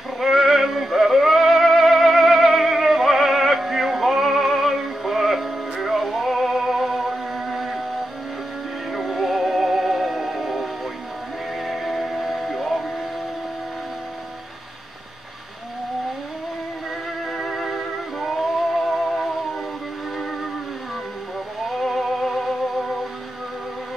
près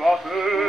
Waffen.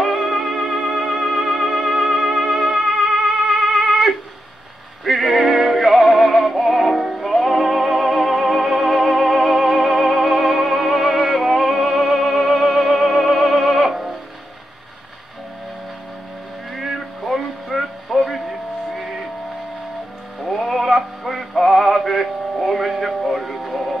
ascoltate come gli accolgo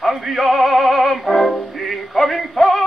andiamo incominciamo